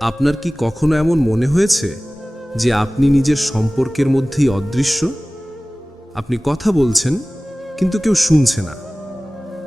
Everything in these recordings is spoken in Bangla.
আপনার কি কখনো এমন মনে হয়েছে যে আপনি নিজের সম্পর্কের মধ্যেই অদৃশ্য? আপনি কথা বলছেন, কিন্তু কেউ শুনছে না।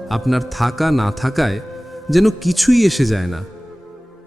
আপনার থাকা না থাকায় যেন কিছুই এসে যায় না।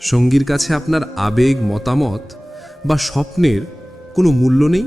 সঙ্গীর কাছে আপনার আবেগ, মতামত বা স্বপ্নের কোনো মূল্য নেই?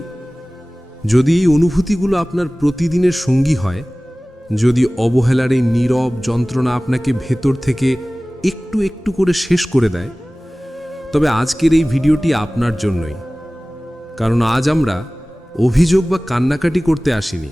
যদি এই অনুভূতিগুলো আপনার প্রতিদিনের সঙ্গী হয়, যদি অবহেলার এই নীরব যন্ত্রণা আপনাকে ভেতর থেকে একটু একটু করে শেষ করে দেয় তবে আজকের এই ভিডিওটি আপনার জন্যই। কারণ আজ আমরা অভিযোগ বা কান্নাকাটি করতে আসিনি।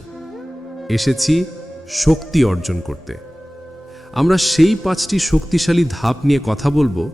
এসেছি শক্তি অর্জন করতে। আমরা সেই পাঁচটি শক্তিশালী ধাপ নিয়ে কথা বলব,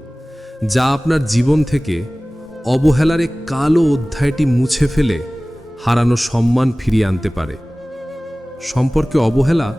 যা আপনার জীবন থেকে অবহেলার এক কালো অধ্যায়টি মুছে ফেলে হারানো সম্মান ফিরিয়ে আনতে পারে। সম্পর্কে অবহেলা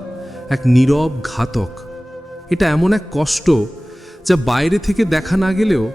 এক নীরব ঘাতক। এটা এমন এক কষ্ট যা বাইরে থেকে দেখা না গেলেও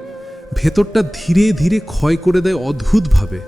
ভেতরটা ধীরে ধীরে ক্ষয় করে দেয় অদ্ভুতভাবে।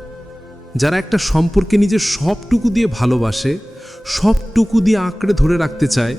যারা একটা সম্পর্কে নিজের সবটুকু দিয়ে ভালোবাসে, সবটুকু দিয়ে আঁকড়ে ধরে রাখতে চায়,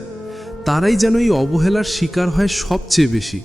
তারাই যেন এই অবহেলার শিকার হয় সবচেয়ে বেশি।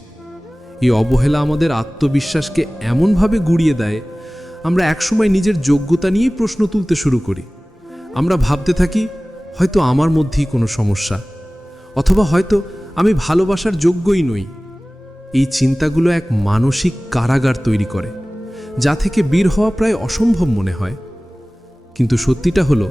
এই অবহেলা আমাদের আত্মবিশ্বাসকে এমনভাবে গুড়িয়ে দেয়, আমরা একসময় নিজের যোগ্যতা নিয়েই প্রশ্ন তুলতে শুরু করি। আমরা ভাবতে থাকি, হয়তো আমার মধ্যেই কোনো সমস্যা। অথবা হয়তো আমি ভালোবাসার যোগ্যই নই। এই চিন্তাগুলো এক মানসিক কারাগার তৈরি করে, যা থেকে বীর হওয়া প্রায় অসম্ভব মনে হয়। কিন্তু সত্যিটা হলো,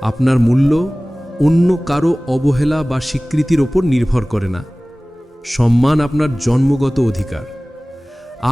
আপনার মূল্য অন্য কারও অবহেলা বা স্বীকৃতির ওপর নির্ভর করে না। সম্মান আপনার জন্মগত অধিকার।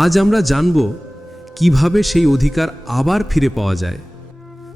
আজ আমরা জানব কীভাবে সেই অধিকার আবার ফিরে পাওয়া যায়।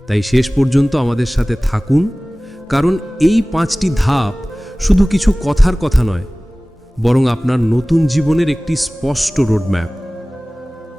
তাই শেষ পর্যন্ত আমাদের সাথে থাকুন, কারণ এই পাঁচটি ধাপ শুধু কিছু কথার কথা নয় বরং আপনার নতুন জীবনের একটি স্পষ্ট রোডম্যাপ।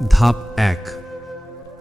ধাপ এক,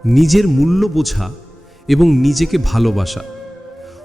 নিজের মূল্য বোঝা এবং নিজেকে ভালোবাসা।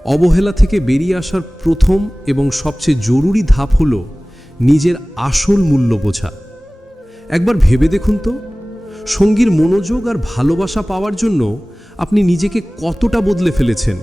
অবহেলা থেকে বেরিয়ে আসার প্রথম এবং সবচেয়ে জরুরি ধাপ হল নিজের আসল মূল্য বোঝা। একবার ভেবে দেখুন তো, সঙ্গীর মনোযোগ আর ভালোবাসা পাওয়ার জন্য আপনি নিজেকে কতটা বদলে ফেলেছেন।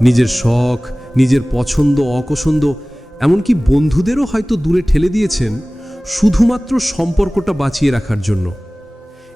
নিজের শখ, নিজের পছন্দ অপছন্দ এমনকি বন্ধুদেরও হয়তো দূরে ঠেলে দিয়েছেন শুধুমাত্র সম্পর্কটা বাঁচিয়ে রাখার জন্য।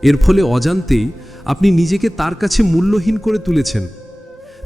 এর ফলে অজান্তেই আপনি নিজেকে তার কাছে মূল্যহীন করে তুলেছেন।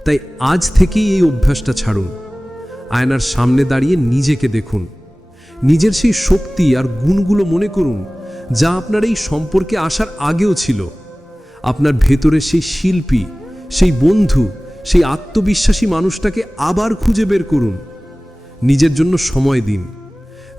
তাই আজ থেকেই এই অভ্যাসটা ছাড়ুন। আয়নার সামনে দাঁড়িয়ে নিজেকে দেখুন। নিজের সেই শক্তি আর গুণগুলো মনে করুন যা আপনার এই সম্পর্কে আসার আগেও ছিল। আপনার ভেতরে সেই শিল্পী, সেই বন্ধু, সেই আত্মবিশ্বাসী মানুষটাকে আবার খুঁজে বের করুন। নিজের জন্য সময় দিন।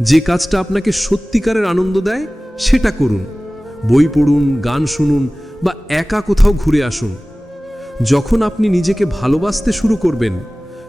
যে কাজটা আপনাকে সত্যিকারের আনন্দ দেয়, সেটা করুন। বই পড়ুন, গান শুনুন বা একা কোথাও ঘুরে আসুন। যখন আপনি নিজেকে ভালোবাসতে শুরু করবেন,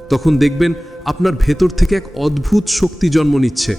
তখন দেখবেন আপনার ভেতর থেকে এক অদ্ভুত শক্তি জন্ম নিচ্ছে।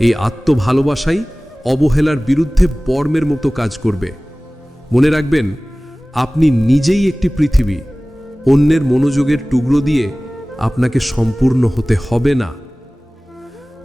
এই আত্মভালোবাসাই অবহেলার বিরুদ্ধে বর্মের মতো কাজ করবে। মনে রাখবেন, আপনি নিজেই একটি পৃথিবী। অন্যের মনোযোগের টুকরো দিয়ে আপনাকে সম্পূর্ণ হতে হবে না।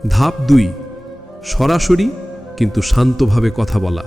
ধাপ দুই, সরাসরি কিন্তু শান্তভাবে কথা বলা।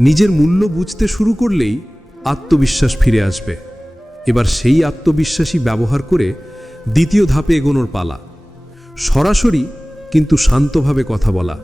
নিজের মূল্য বুঝতে শুরু করলেই আত্মবিশ্বাস ফিরে আসবে। এবার সেই আত্মবিশ্বাসী ব্যবহার করে দ্বিতীয় ধাপে এগোনোর পালা। সরাসরি কিন্তু শান্তভাবে কথা বলা।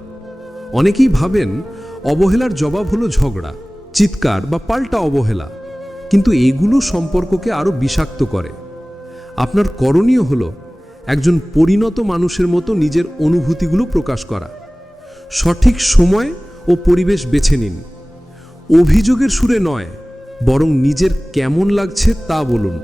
অনেকেই ভাবেন, অবহেলার জবাব হলো ঝগড়া, চিৎকার বা পাল্টা অবহেলা। কিন্তু এগুলো সম্পর্ককে আরও বিষাক্ত করে। আপনার করণীয় হলো একজন পরিণত মানুষের মতো নিজের অনুভূতিগুলো প্রকাশ করা। সঠিক সময় ও পরিবেশ বেছে নিন। অভিযোগের সুরে নয়, বরং নিজের কেমন লাগছে তা বলুন।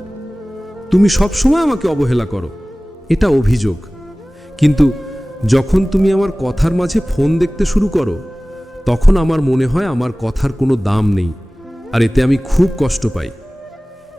তুমি সবসময় আমাকে অবহেলা করো, এটা অভিযোগ। কিন্তু যখন তুমি আমার কথার মাঝে ফোন দেখতে শুরু করো, তখন আমার মনে হয় আমার কথার কোনো দাম নেই, আর এতে আমি খুব কষ্ট পাই।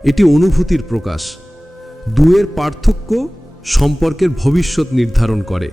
এটি অনুভূতির প্রকাশ। দুয়ের পার্থক্য সম্পর্কের ভবিষ্যৎ নির্ধারণ করে।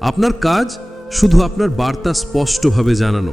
আপনার কাজ শুধু আপনার বার্তা স্পষ্টভাবে জানানো।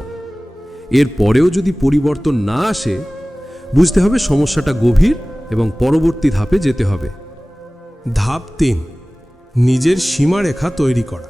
এর পরেও যদি পরিবর্তন না আসে, বুঝতে হবে সমস্যাটা গভীর এবং পরবর্তী ধাপে যেতে হবে। ধাপ তিন, নিজের সীমারেখা তৈরি করা।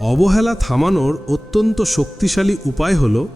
অবহেলা থামানোর অত্যন্ত শক্তিশালী উপায় হল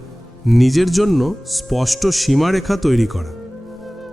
নিজের জন্য স্পষ্ট সীমারেখা তৈরি করা।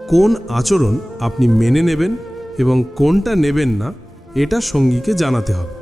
কোন আচরণ আপনি মেনে নেবেন এবং কোনটা নেবেন না, এটা সঙ্গীকে জানাতে হবে।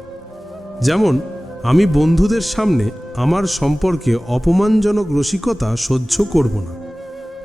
যেমন, আমি বন্ধুদের সামনে আমার সম্পর্কে অপমানজনক রসিকতা সহ্য করব না।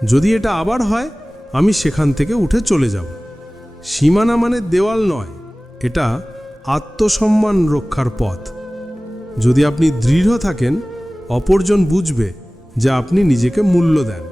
যদি এটা আবার হয়, আমি সেখান থেকে উঠে চলে যাব। সীমানা মানে দেওয়াল নয়, এটা আত্মসম্মান রক্ষার পথ। যদি আপনি দৃঢ় থাকেন, অপরজন বুঝবে যে আপনি নিজেকে মূল্য দেন।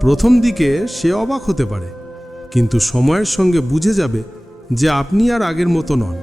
প্রথম দিকে সে অবাক হতে পারে। কিন্তু সময়ের সঙ্গে বুঝে যাবে যে আপনি আর আগের মতো নন।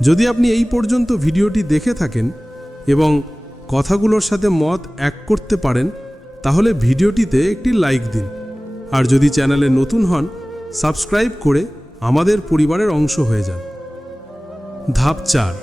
যদি আপনি এই পর্যন্ত ভিডিওটি দেখে থাকেন এবং কথাগুলোর সাথে মত এক করতে পারেন, তাহলে ভিডিওটিতে একটি লাইক দিন। আর যদি চ্যানেলে নতুন হন, সাবস্ক্রাইব করে আমাদের পরিবারের অংশ হয়ে যান। ধাপ চার,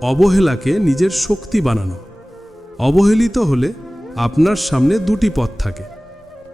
অবহেলাকে নিজের শক্তি বানানো। অবহেলিত হলে আপনার সামনে দুটি পথ থাকে।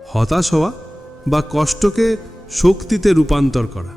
হতাশ হওয়া বা কষ্টকে শক্তিতে রূপান্তর করা।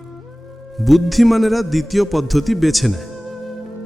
বুদ্ধিমানেরা দ্বিতীয় পদ্ধতি বেছে নেয়।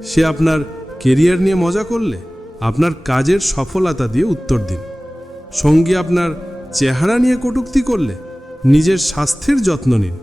সে আপনার কেরিয়ার নিয়ে মজা করলে আপনার কাজের সফলতা দিয়ে উত্তর দিন। সঙ্গী আপনার চেহারা নিয়ে কটূক্তি করলে নিজের স্বাস্থ্যের যত্ন নিন।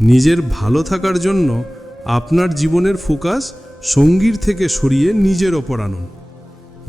নিজের ভালো থাকার জন্য আপনার জীবনের ফোকাস সঙ্গীর থেকে সরিয়ে নিজের ওপর আনুন।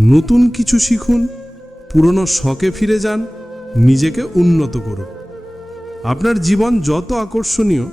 নতুন কিছু শিখুন, পুরনো শখে ফিরে যান, নিজেকে উন্নত করুন। আপনার জীবন যত আকর্ষণীয়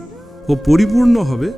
ও পরিপূর্ণ হবে,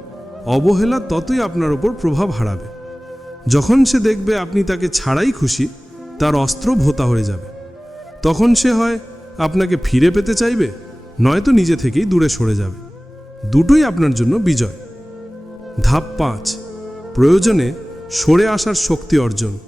অবহেলা ততই আপনার ওপর প্রভাব হারাবে। যখন সে দেখবে আপনি তাকে ছাড়াই খুশি, তার অস্ত্র ভোতা হয়ে যাবে। তখন সে হয়, আপনাকে ফিরে পেতে চাইবে, নয়তো নিজে থেকেই দূরে সরে যাবে। দুটোই আপনার জন্য বিজয়। ধাপ পাঁচ, প্রয়োজনে সরে আসার শক্তি অর্জন।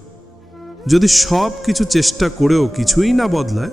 যদি সব কিছু চেষ্টা করেও কিছুই না বদলায়,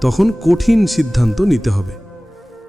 তখন কঠিন সিদ্ধান্ত নিতে হবে।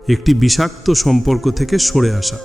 একটি বিষাক্ত সম্পর্ক থেকে সরে আসা।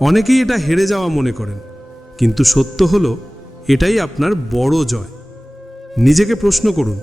অনেকেই এটা হেরে যাওয়া মনে করেন, কিন্তু সত্য হলো, এটাই আপনার বড় জয়। নিজেকে প্রশ্ন করুন,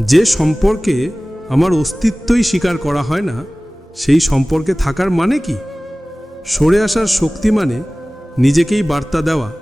যে সম্পর্কে আমার অস্তিত্বই স্বীকার করা হয় না, সেই সম্পর্কে থাকার মানে কি? সরে আসার শক্তি মানে নিজেকেই বার্তা দেওয়া,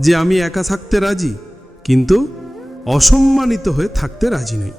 যে আমি একা থাকতে রাজি, কিন্তু অসম্মানিত হয়ে থাকতে রাজি নই।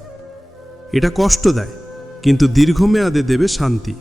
এটা কষ্ট দেয়, কিন্তু দীর্ঘমেয়াদে দেবে শান্তি।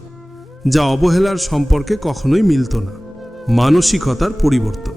যা অবহেলার সম্পর্কে কখনোই মিলত না। মানসিকতার পরিবর্তন।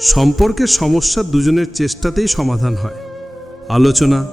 সম্পর্কের সমস্যা দুজনের চেষ্টাতেই সমাধান হয়। আলোচনা,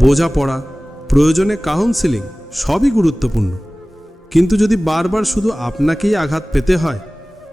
বোঝাপড়া, প্রয়োজনে কাউন্সিলিং সবই গুরুত্বপূর্ণ। কিন্তু যদি বারবার শুধু আপনাকেই আঘাত পেতে হয়,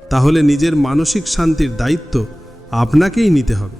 তাহলে নিজের মানসিক শান্তির দায়িত্ব আপনাকেই নিতে হবে।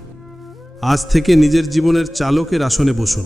আজ থেকে নিজের জীবনের চালকের আসনে বসুন।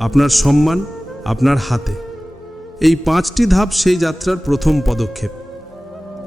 আপনার সম্মান আপনার হাতে। এই পাঁচটি ধাপ সেই যাত্রার প্রথম পদক্ষেপ।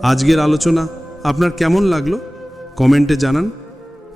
আজকের আলোচনা আপনার কেমন লাগল? কমেন্টে জানান।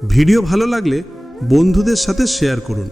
ভিডিও ভালো লাগলে বন্ধুদের সাথে শেয়ার করুন।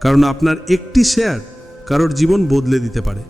কারণ আপনার একটি শেয়ার কারোর জীবন বদলে দিতে পারে।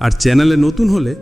আর চ্যানেলে নতুন হলে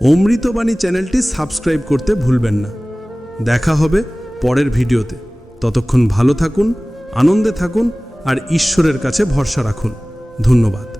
অমৃতবাণী চ্যানেলটি সাবস্ক্রাইব করতে ভুলবেন না। দেখা হবে পরের ভিডিওতে। ততক্ষণ ভালো থাকুন, আনন্দে থাকুন আর ঈশ্বরের কাছে ভরসা রাখুন। ধন্যবাদ।